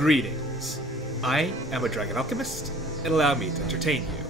Greetings. I am a dragon alchemist, and allow me to entertain you.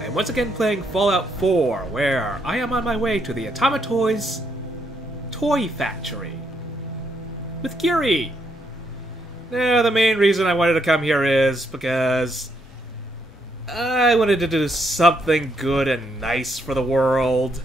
I am once again playing Fallout 4, where I am on my way to the Atomatoys Toy Factory with Curie. Now, the main reason I wanted to come here is because I wanted to do something good and nice for the world.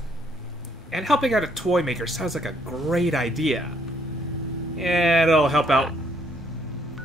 And helping out a toy maker sounds like a great idea. And it'll help out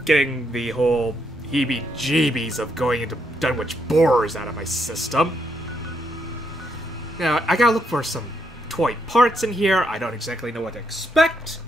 getting the whole heebie jeebies of going into Dunwich Borers out of my system. Now, I gotta look for some toy parts in here. I don't exactly know what to expect.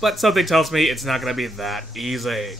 But something tells me it's not gonna be that easy.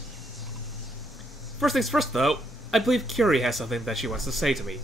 First things first, though, I believe Curie has something that she wants to say to me.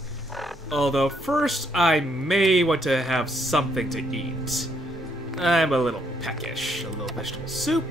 Although, first, I may want to have something to eat. I'm a little peckish. A little vegetable soup,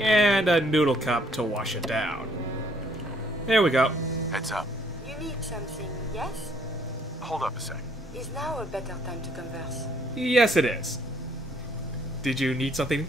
and a noodle cup to wash it down. There we go. Heads up. You need something, yes? Hold up a sec. Is now a better time to converse? Yes, it is. Did you need something?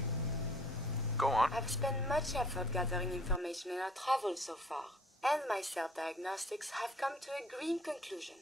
Go on. I've spent much effort gathering information in our travels so far, and my self-diagnostics have come to a green conclusion.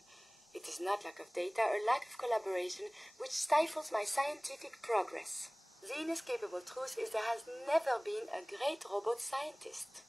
It is not lack of data or lack of collaboration which stifles my scientific progress. The inescapable truth is there has never been a great robot scientist.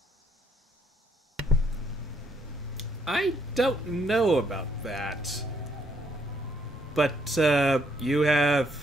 I don't know about that. But, uh, you have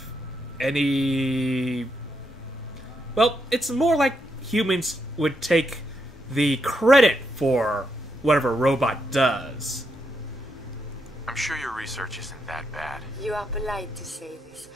any. Well, it's more like humans would take the credit for whatever robot does. I'm sure your research isn't that bad. You are polite to say this,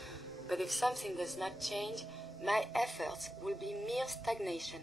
but if something does not change, my efforts will be mere stagnation.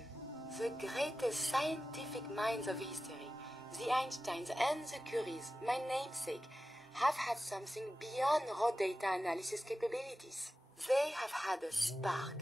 The greatest scientific minds of history, the Einsteins and the Curies, my namesake, have had something beyond raw data analysis capabilities. They have had a spark.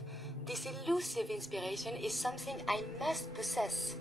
This elusive inspiration is something I must possess.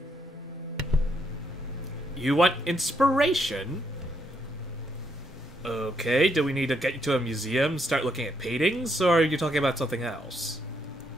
You want inspiration? Okay, do we need to get you to a museum, start looking at paintings, or are you talking about something else?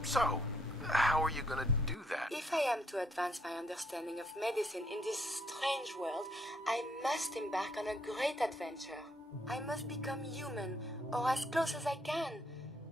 So, how are you gonna do that? If I am to advance my understanding of medicine in this strange world, I must embark on a great adventure. I must become human, or as close as I can.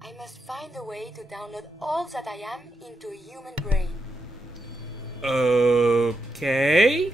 I must find a way to download all that I am into a human brain. Okay.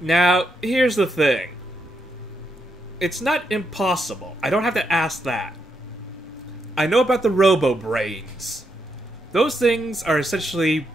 Now, here's the thing. It's not impossible. I don't have to ask that. I know about the robo brains. Those things are essentially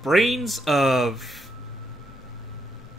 brains of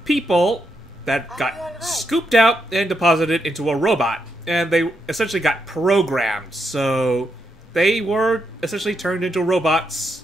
people that got scooped out and deposited into a robot. And they essentially got programmed. So they were essentially turned into robots.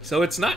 So it's not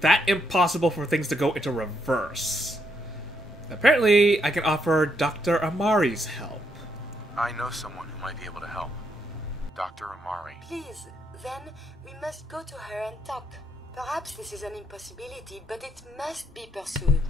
that impossible for things to go into reverse. Apparently, I can offer Dr. Amari's help. I know someone who might be able to help. Dr. Amari. Please, then we must go to her and talk. Perhaps this is an impossibility, but it must be pursued.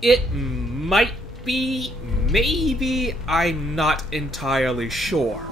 It might be, maybe, I'm not entirely sure.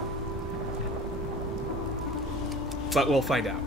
But we'll find out.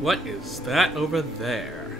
What is that over there?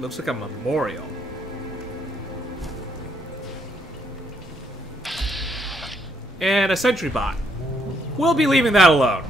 Looks like a memorial. And a sentry bot. We'll be leaving that alone.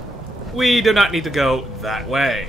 We do not need to go that way.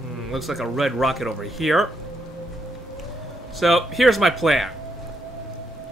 Hmm, looks like a red rocket over here. So, here's my plan.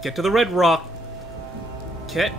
Get to the red rock. Kit.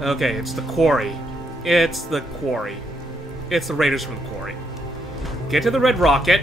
Okay, it's the quarry. It's the quarry. It's the raiders from the quarry. Get to the red rocket.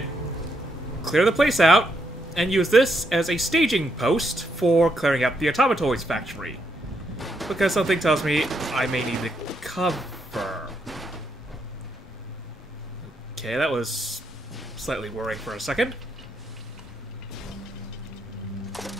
Clear the place out. And use this as a staging post for clearing up the Atomatoys factory. Because something tells me I may need the cover. Okay, that was slightly worrying for a second.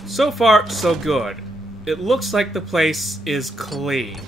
So far, so good. It looks like the place is clean.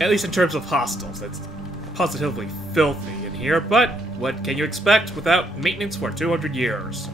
At least in terms of hostels. It's positively filthy in here, but what can you expect without maintenance for 200 years?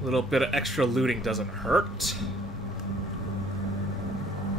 A little bit of extra looting doesn't hurt.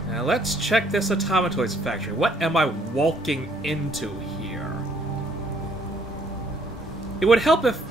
Now let's check this Atomatoys factory. What am I walking into here? It would help if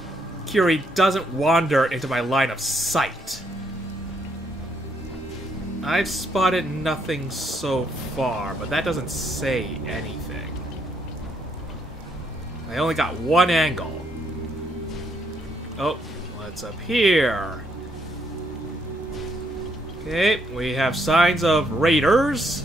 Curie doesn't wander into my line of sight. I've spotted nothing so far, but that doesn't say anything. I only got one angle. Oh, what's up here? Okay, we have signs of raiders.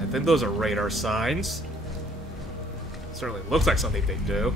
I think those are radar signs. Certainly looks like something they do.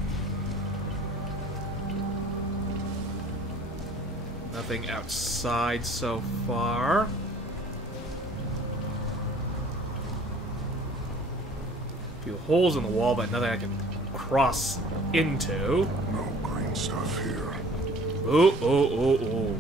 Nothing outside so far. A few holes in the wall, but nothing I can cross into. No green stuff here. Ooh, ooh, ooh, ooh.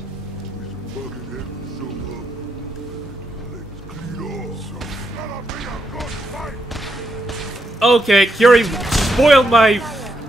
Okay, Curie spoiled my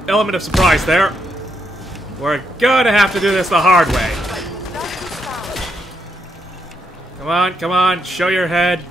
element of surprise there. We're gonna have to do this the hard way. Come on, come on, show your head.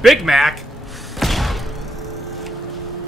Big Mac!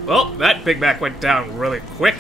Well, that Big Mac went down really quick.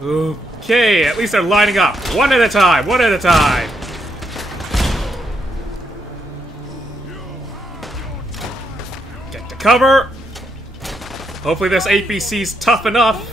Okay, at least they're lining up. One at a time, one at a time. Get to cover. Hopefully this APC's tough enough.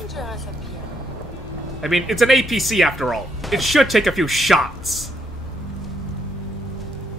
I mean, it's an APC after all. It should take a few shots.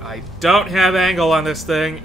I don't have angle on this thing.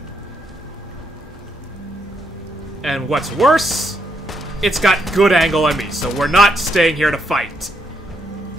And what's worse, it's got good angle on me, so we're not staying here to fight.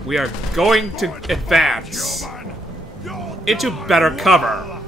We are going to advance into better cover.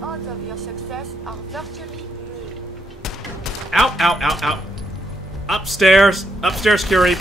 Odds of your success are virtually. Out, out, out, out. Upstairs. Upstairs, Curie.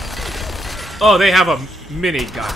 Oh, they have a mini gun.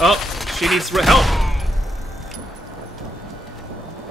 Oh, she needs help.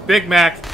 Big Mac.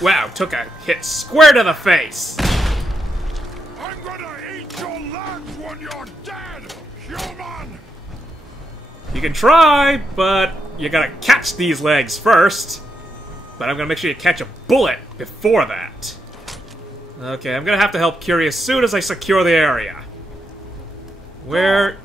Wow, took a hit square to the face. You can try, but you gotta catch these legs first. But I'm gonna make sure you catch a bullet before that. Okay, I'm gonna have to help Curie as soon as I secure the area. Where...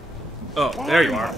Oh, there you are.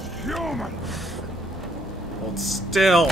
Hold still.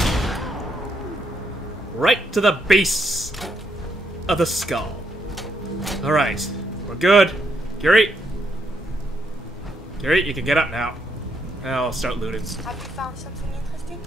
Right to the base of the skull. Alright, we're good. Curie? Curie, you can get up now. I'll start looting. Have you found something interesting?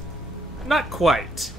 Not quite.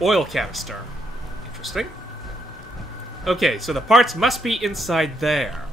Oil canister. Interesting. Okay, so the parts must be inside there.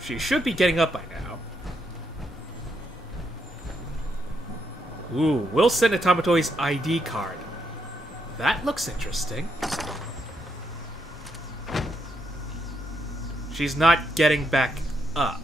She should be getting up by now. Ooh, we'll Wilson Atomatoys ID card. That looks interesting. She's not getting back up.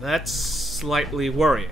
That's slightly worrying.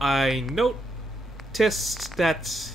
I noticed that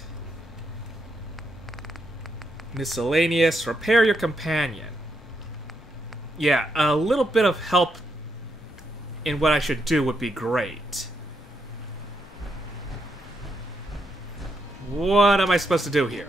miscellaneous repair your companion. Yeah, a little bit of help in what I should do would be great. What am I supposed to do here?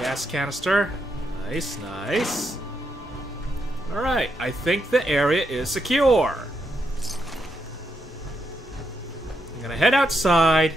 Gas canister. Nice, nice. Alright, I think the area is secure. I'm gonna head outside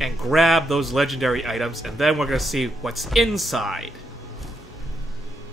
and grab those legendary items, and then we're gonna see what's inside.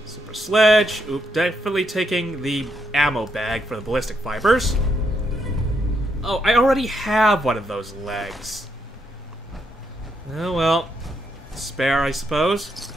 Super sledge. Oop, definitely taking the ammo bag for the ballistic fibers. Oh, I already have one of those legs. Oh well. Spare, I suppose.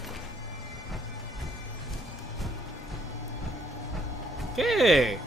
Okay.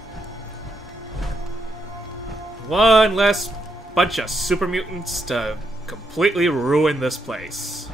One less bunch of super mutants to completely ruin this place.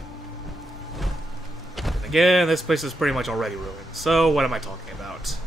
And again, this place is pretty much already ruined, so what am I talking about?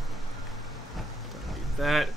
Don't need that.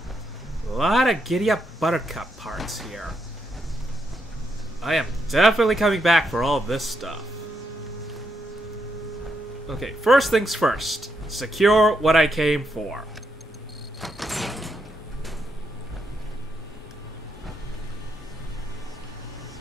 A lot of Giddy Up Buttercup parts here. I am definitely coming back for all this stuff. Okay, first things first. Secure what I came for.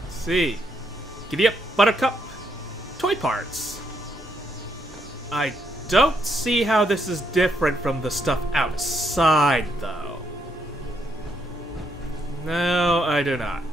Let's see. Giddy up, Buttercup. Toy parts. I don't see how this is different from the stuff outside, though. No, I do not.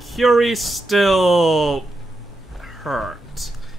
Curie's still hurt.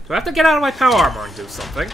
Do I have to get out of my power armor and do something?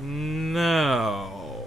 No.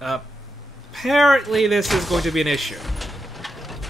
Apparently this is going to be an issue.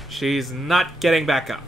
She's not getting back up.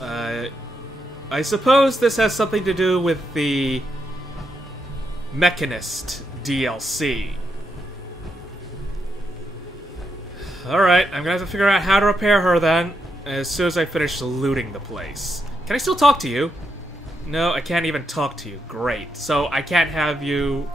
Uh, I suppose this has something to do with the Mechanist DLC. Alright, I'm gonna have to figure out how to repair her then, as soon as I finish looting the place. Can I still talk to you? No, I can't even talk to you. Great. So I can't have you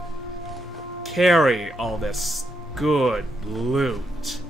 carry all this good loot.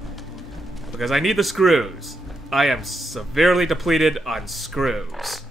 Because I need the screws. I am severely depleted on screws.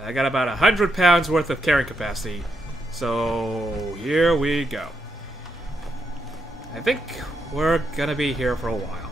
I got about a hundred pounds worth of carrying capacity. So here we go. I think we're gonna be here for a while.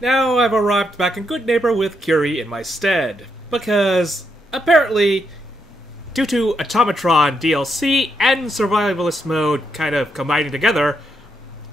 Now I've arrived back in Goodneighbor with Curie in my stead, because apparently, due to Automatron DLC and Survivalist mode kind of combining together,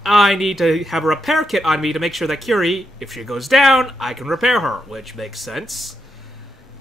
I need to have a repair kit on me to make sure that Curie, if she goes down, I can repair her, which makes sense.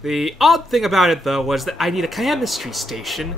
The odd thing about it, though, was that I need a chemistry station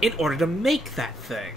in order to make that thing.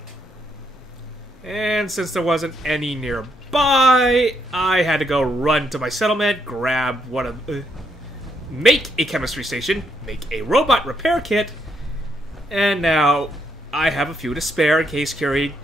And since there wasn't any nearby, I had to go run to my settlement, grab one of. Uh, make a chemistry station, make a robot repair kit, and now I have a few to spare in case Curie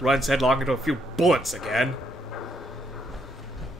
runs headlong into a few bullets again.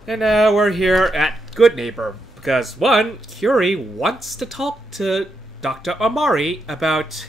And now we're here at Goodneighbor, because one, Curie wants to talk to Dr. Amari about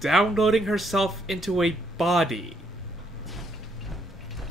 downloading herself into a body.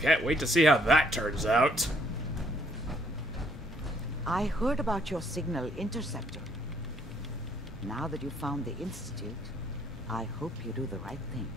Can't wait to see how that turns out. I heard about your signal interceptor. Now that you've found the Institute, I hope you do the right thing.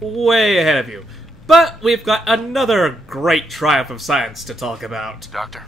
Way ahead of you. But we've got another great triumph of science to talk about. Doctor,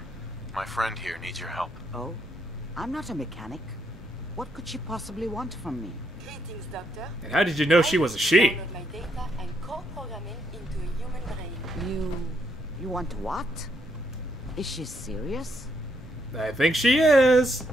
my friend here needs your help. Oh? I'm not a mechanic. What could she possibly want from me? Greetings, Doctor. And how did you know she was a she? You... you want what? Is she serious? I think she is.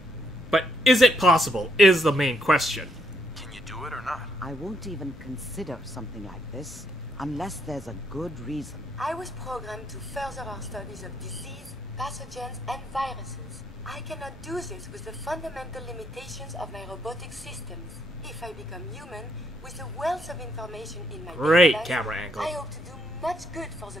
But is it possible? Is the main question. Can you do it or not? I won't even consider something like this unless there's a good reason. I was programmed to further our studies of disease, pathogens, and viruses. I cannot do this with the fundamental limitations of my robotic systems. If I become human, with the wealth of information in my Great database, camera angle. I hope to do much good for the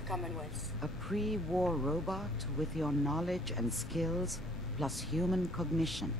Commonwealth. A pre-war robot with your knowledge and skills plus human cognition.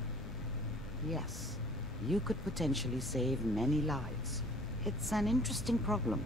Yes, you could potentially save many lives. It's an interesting problem.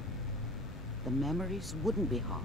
The memories wouldn't be hard.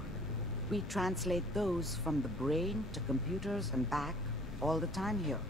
We translate those from the brain to computers and back all the time here.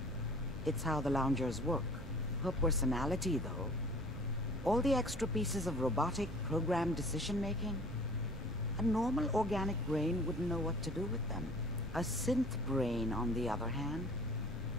It's how the loungers work. Her personality, though. All the extra pieces of robotic programmed decision-making. A normal organic brain wouldn't know what to do with them. A synth brain, on the other hand,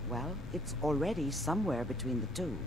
well, it's already somewhere between the two.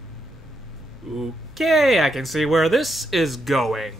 Okay, I can see where this is going.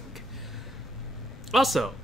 Also,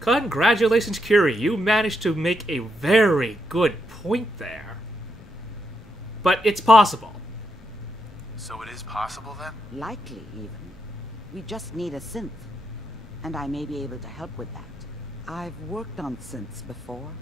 congratulations, Curie. You managed to make a very good point there. But it's possible. So it is possible then? Likely, even. We just need a synth. And I may be able to help with that. I've worked on synths before.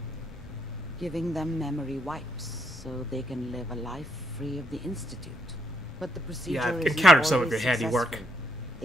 Giving them memory wipes so they can live a life free of the Institute. But the procedure Yeah, I've isn't encountered some of always your handiwork. successful.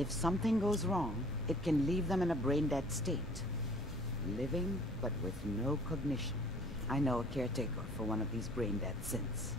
If something goes wrong, it can leave them in a brain-dead state. Living, but with no cognition. I know a caretaker for one of these brain-dead synths.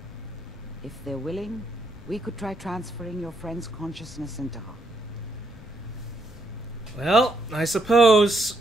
If they're willing, we could try transferring your friend's consciousness into her. Well, I suppose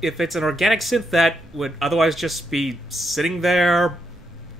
if it's an organic synth that would otherwise just be sitting there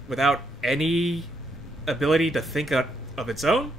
without any ability to think of, of its own.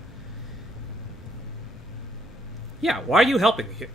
Yeah, why are you helping me?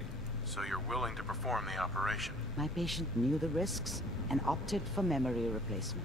So you're willing to perform the operation? My patient knew the risks and opted for memory replacement.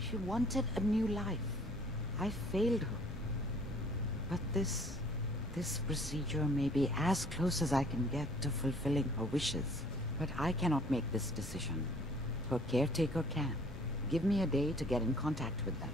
She wanted a new life. I failed her. But this... this procedure may be as close as I can get to fulfilling her wishes. But I cannot make this decision. Her caretaker can. Give me a day to get in contact with them.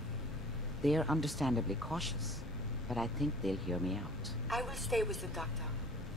They are understandably cautious, but I think they'll hear me out. I will stay with the doctor.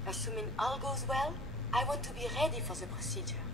Assuming all goes well, I want to be ready for the procedure.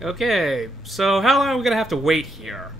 Okay, so how long are we gonna have to wait here?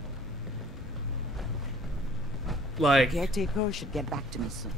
Like, Caretaker should get back to me soon.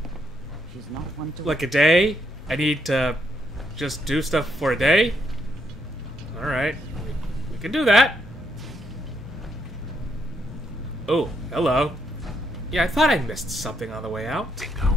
She's not one to... like a day? I need to just do stuff for a day? Alright, we, we can do that. Oh, hello. Yeah, I thought I missed something on the way out. Bingo.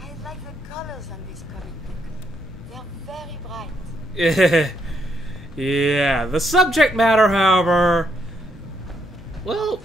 I like the colors on this comic book. They're very bright. yeah, the subject matter, however, well,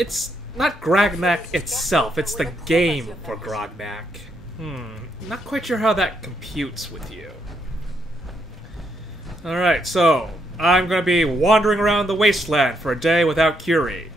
it's not Grognak itself, it's the game for Grognak. Hmm, not quite sure how that computes with you. Alright, so, I'm gonna be wandering around the wasteland for a day without Curie.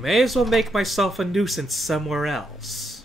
May as well make myself a nuisance somewhere else.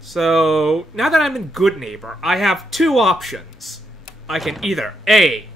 So, now that I'm in Goodneighbor, I have two options. I can either A.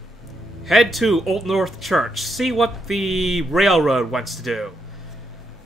Head to Old North Church, see what the railroad wants to do.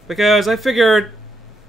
Because I figured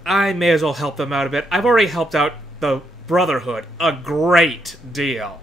I may as well help them out a bit. I've already helped out the Brotherhood a great deal.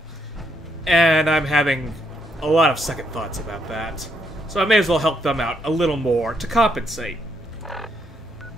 And I'm having a lot of second thoughts about that. So I may as well help them out a little more to compensate.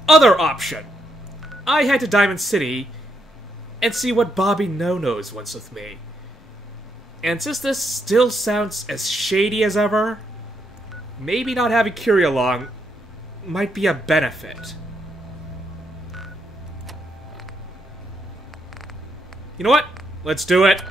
Other option. I head to Diamond City and see what Bobbi No-Nose wants with me. And since this still sounds as shady as ever, maybe not having Curie along might be a benefit. You know what? Let's do it.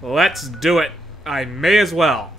Let's do it. I may as well.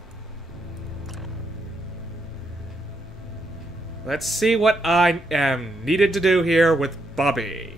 Let's see what I am needed to do here with Bobbi.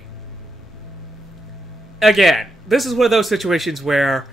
Again, this is one of those situations where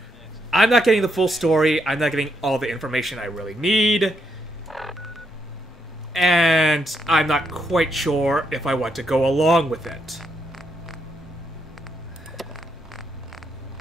I'm not getting the full story, I'm not getting all the information I really need, and I'm not quite sure if I want to go along with it.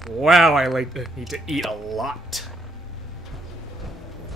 Wow, I like need to eat a lot.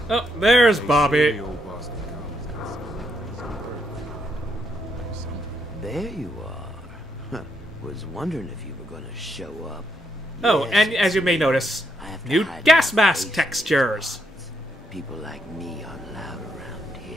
Oh, there's Bobbi. There you are. Was wondering if you were gonna show up. Oh, Yes, and as you may notice. I have new gas mask textures. People like me aren't allowed around here.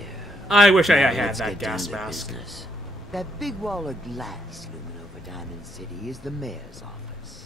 I wish I Now had let's that gas mask. business. That big wall of glass looming over Diamond City is the mayor's office.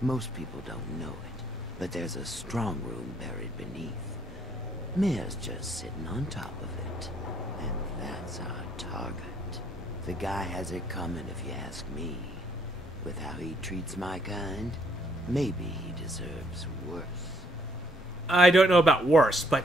Most people don't know it, but there's a strong room buried beneath. Mayor's just sitting on top of it, and that's our target. The guy has it coming if you ask me. With how he treats my kind, maybe he deserves worse. I don't know about worse, but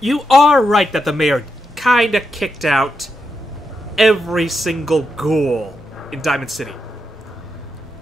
you are right that the mayor kinda kicked out every single ghoul in Diamond City.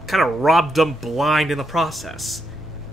Kinda robbed them blind in the process.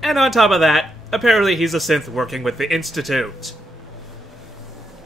And on top of that, apparently he's a synth working with the Institute.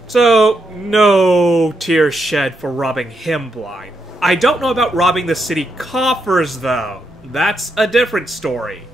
So, no tears shed for robbing him blind. I don't know about robbing the city coffers, though. That's a different story.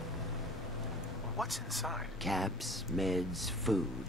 What's inside? Caps, meds, food.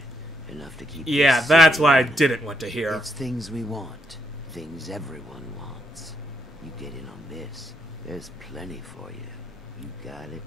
Enough to keep Yeah, that's city what I didn't want to hear. It's things we want. Things everyone wants. You get in on this. There's plenty for you. You got it.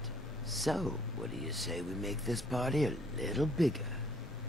So, what do you say we make this party a little bigger?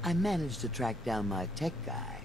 I managed to track down my tech guy.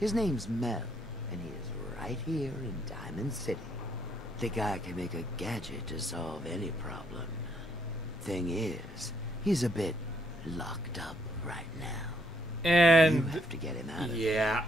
His name's Mel, and he is right here in Diamond City. The guy can make a gadget to solve any problem. Thing is, he's a bit locked up right now. And you have to get him out of yeah,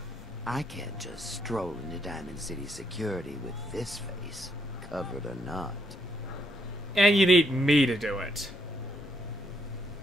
I can't just stroll into Diamond City security with this face, covered or not. And you need me to do it.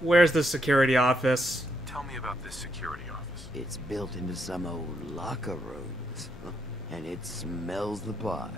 Where's the security office? Tell me about this security office. It's built into some old locker rooms, and it smells the part.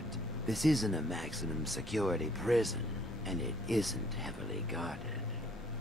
This isn't a maximum security prison, and it isn't heavily guarded.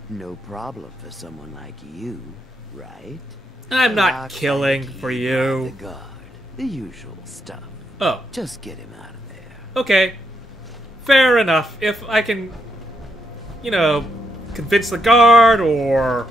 No problem for someone like you, right? I'm not Lock, killing for you. The guard, the usual stuff. Oh, Just get him out of there. okay. Fair enough. If I can, you know, convince the guard or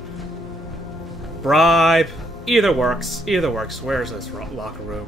bribe, either works. Either works. Where's this locker room?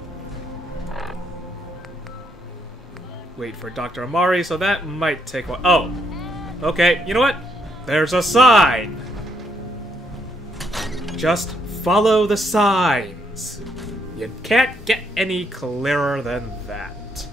Wait for Dr. Amari, so that might take one. Oh, okay. You know what? There's a sign. Just follow the signs. You can't get any clearer than that.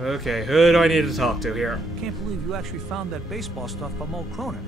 Okay, who do I need to talk to here? Can't believe you actually found that baseball stuff from old Cronin.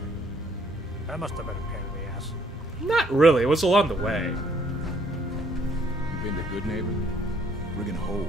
That must have been a pain in the ass. Not really, it was along the way. You been to Goodneighbor? Friggin' hole.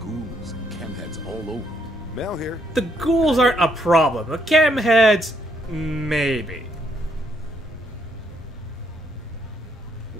Ghouls and chemheads all over. Mel here. The ghouls aren't a problem. The chem heads, maybe.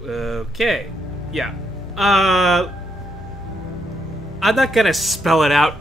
Okay. Yeah. Uh. I'm not gonna spell it out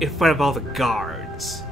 in front of all the guards.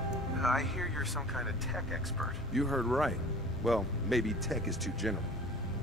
I hear you're some kind of tech expert. You heard right. Well, maybe tech is too general.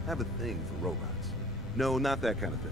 I have a thing for robots. No, not that kind of thing.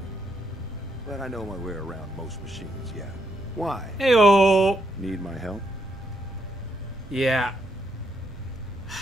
But I know my way around most machines, yeah. Why? Heyo. Need my help? Yeah.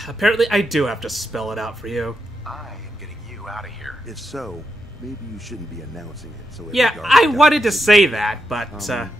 Apparently, I do have to spell it out for you. I am getting you out of here. If so, maybe you shouldn't be announcing it. So Yeah, I wanted to say that, but uh, Um,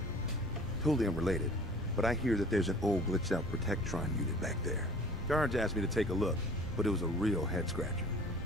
Totally unrelated, but I hear that there's an old glitched out Protectron unit back there. Guards asked me to take a look, but it was a real head scratcher.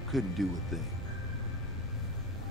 Couldn't do a thing.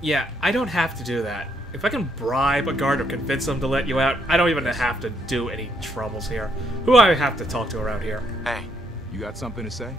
Yeah, I don't have to do that. If I can bribe a guard or convince them to let you out, I don't even have to do any troubles here. Who I have to talk to around here? Hey, You got something to say?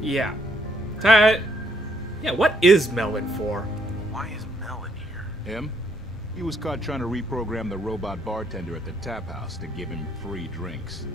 Yeah. Uh, yeah, what is Melvin for? why is Mel in here? Him? He was caught trying to reprogram the robot bartender at the tap house to give him free drinks.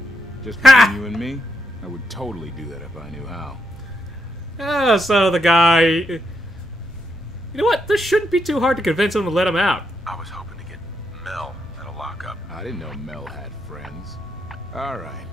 Just between you and me, I would totally do that if I knew how. Oh, so the guy. You know what? This shouldn't be too hard to convince him to let him out. I was hoping to get Mel at a lockup. I didn't know Mel had friends. All right.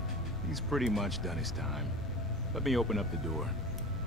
He's pretty much done his time. Let me open up the door.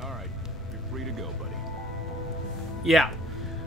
All right. You're free to go, buddy. Yeah.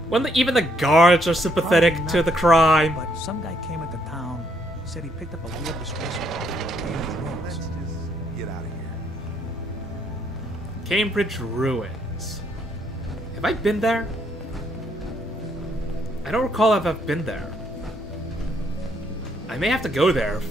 When the, even the guards are sympathetic Probably to the crime. But some guy came into town, said he picked up a weird displacement. Let's just get out of here. Cambridge Ruins. Have I been there? I don't recall if I've been there. I may have to go there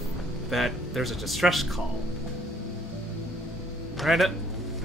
that there's a distress call. Alright, uh,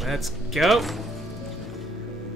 let's go.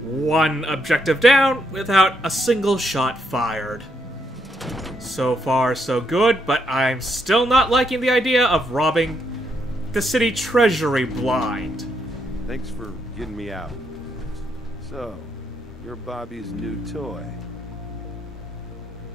One objective down without a single shot fired. So far, so good, but I'm still not liking the idea of robbing the city treasury blind. Thanks for getting me out. So, you're Bobbi's new toy.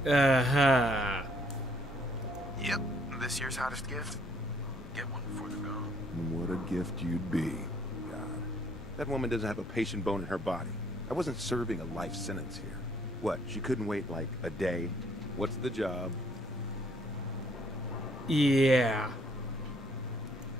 Uh huh. Yep, this year's hottest gift. Get one before they're gone. What a gift you'd be. God. That woman doesn't have a patient bone in her body. I wasn't serving a life sentence here. What, she couldn't wait like a day? What's the job? Yeah.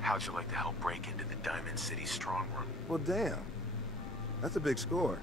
How'd you like to help break into the Diamond City strong room? Well, damn. That's a big score.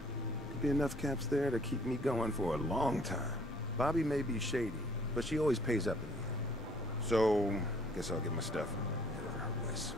Could be enough caps there to keep me going for a long time. Bobbi may be shady, but she always pays up in the end. So, guess I'll get my stuff and head over her place.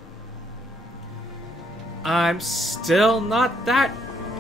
I'm still not that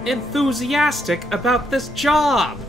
enthusiastic about this job.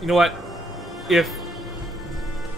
You know what? If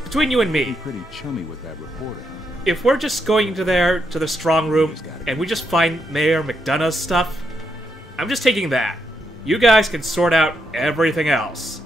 between you and me, Pretty chummy with that reporter. if we're just going to there to the strong room and we just find Mayor McDonough's stuff, I'm just taking that. You guys can sort out everything else.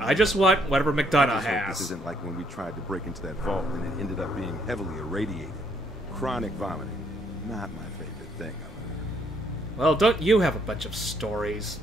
I just want whatever McDonough has. This isn't like when we tried to break into that vault and it ended up being heavily irradiated. Chronic vomiting. Not my favorite thing. Well, don't you have a bunch of stories?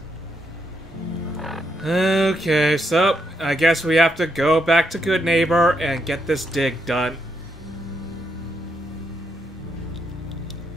Okay, so I guess we have to go back to Goodneighbor and get this dig done.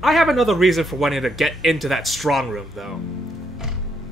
I have another reason for wanting to get into that strong room, though.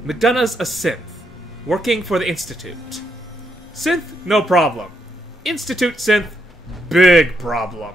McDonough's a synth, working for the Institute. Synth, no problem. Institute synth, big problem.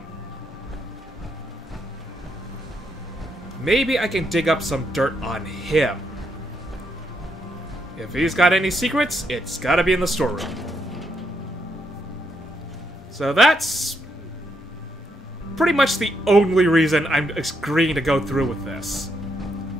Maybe I can dig up some dirt on him. If he's got any secrets, it's gotta be in the storeroom. So that's pretty much the only reason I'm agreeing to go through with this.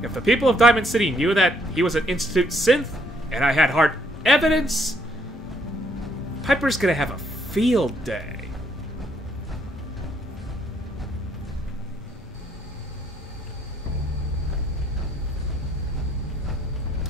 If the people of Diamond City knew that he was an Institute synth, and I had hard evidence, Piper's gonna have a field day.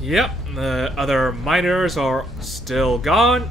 Yep, the other miners are still gone.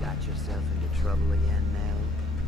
Got yourself into trouble again, Mel?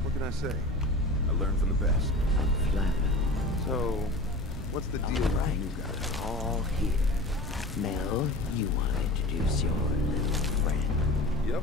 What can I say? What's the deal All with right, the new guy? all here. Mel, you want to introduce your little friend. Yep.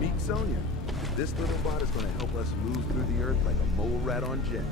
Meet Sonya. This little bot is going to help us move through the earth like a mole rat on jet.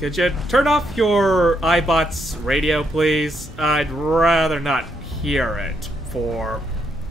Could you turn off your eyebot's radio, please? I'd rather not hear it for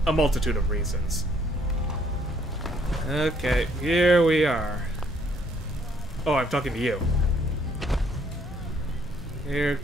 a multitude of reasons. Okay, here we are. Oh, I'm talking to you. Here.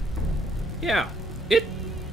Yeah, it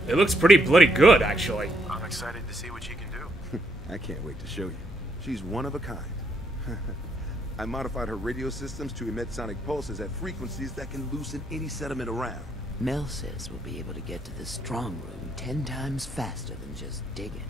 it looks pretty bloody good, actually. I'm excited to see what she can do. I can't wait to show you. She's one of a kind. I modified her radio systems to emit sonic pulses at frequencies that can loosen any sediment around. Mel says we'll be able to get to the strong room ten times faster than just digging.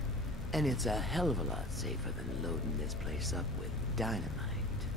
And it's a hell of a lot safer than loading this place up with dynamite.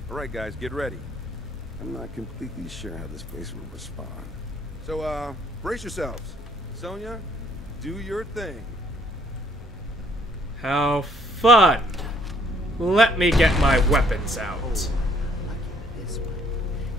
All right, guys, get ready. I'm not completely sure how this place will respond. So, uh, brace yourselves. Sonya, do your thing. How fun! Let me get my weapons out. Lucky with this one.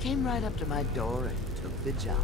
Came right up to my door and took the job.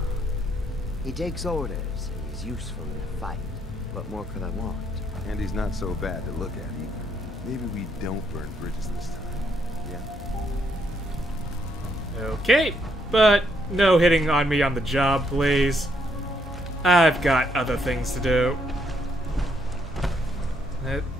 He takes orders and he's useful in a fight. What more could I want? And he's not so bad to look at either. Maybe we don't burn bridges this time. Yeah? Okay, but no hitting on me on the job, please. I've got other things to do.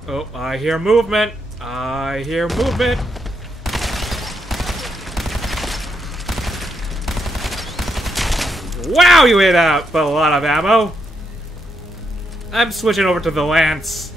Oh, I hear movement. I hear movement. Wow, you ate up a lot of ammo. I'm switching over to the lance.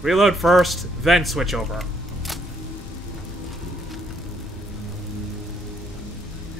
Reload first, then switch over.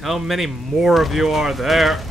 How many more of you are there?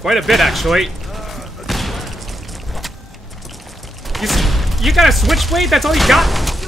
Quite a bit, actually. You, you got a switchblade? That's all you got? That's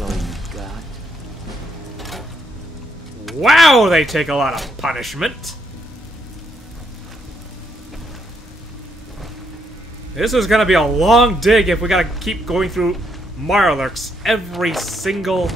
all you got? Wow, they take a lot of punishment. This is gonna be a long dig if we gotta keep going through Mirelurks every single...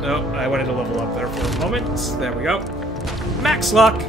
Oh, I wanted to level up there for a moment. There we go. Max luck!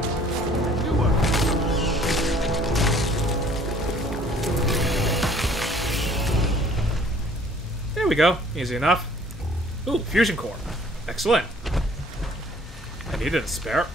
There we go. Easy enough. Ooh, fusion core. Excellent. I needed a spare.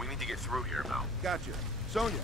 We need to get through here, Mel. Gotcha. Sonya,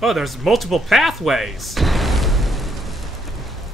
Oh, there's multiple pathways.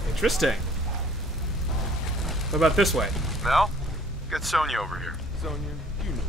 Interesting. What about this way? Mel, get Sonya over here. Sonya, you know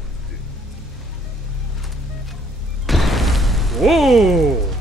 what to do. Whoa!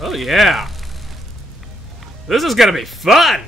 Oh yeah. This is gonna be fun!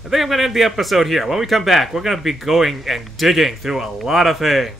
I think I'm gonna end the episode here. When we come back, we're gonna be going and digging through a lot of things.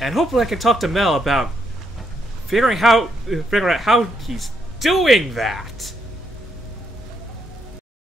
And hopefully I can talk to Mel about figuring how figuring out how he's doing that.